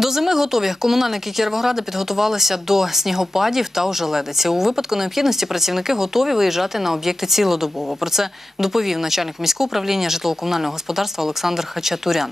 До зими готові. Комунальники Кіровограда підготувалися до снігопадів та ожеледиці. У випадку необхідності працівники готові виїжджати на об'єкти цілодобово. Про це доповів начальник міського управління житлово-комунального господарства Олександр Хачатурян.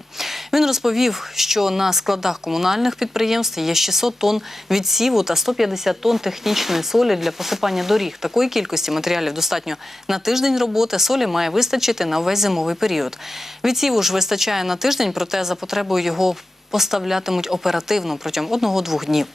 Він розповів, що на складах комунальних підприємств є 600 тонн відсіву та 150 тонн технічної солі для посипання доріг. Такої кількості матеріалів достатньо на тиждень роботи. Солі має вистачити на весь зимовий період. Відсіву ж вистачає на тиждень, проте за потребою його поставлятимуть оперативно протягом одного-двох днів.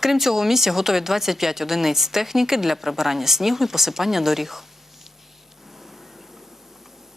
Крім цього, у місті готові 25 одиниць техніки для прибирання снігу і посипання доріг.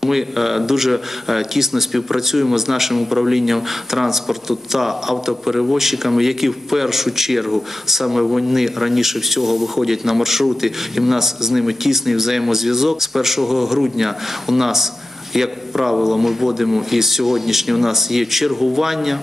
Ми е, дуже е, тісно співпрацюємо з нашим управлінням транспорту та автоперевозчиками, які в першу чергу саме вони раніше всього виходять на маршрути, і в нас з ними тісний взаємозв'язок. З 1 грудня у нас, як правило, ми вводимо і сьогоднішнє у нас є чергування,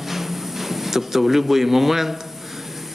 тобто в будь-який момент.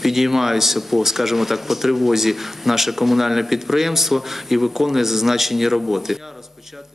Підіймаються по, скажімо так, по тривозі наше комунальне підприємство і виконує зазначені роботи. Розпочати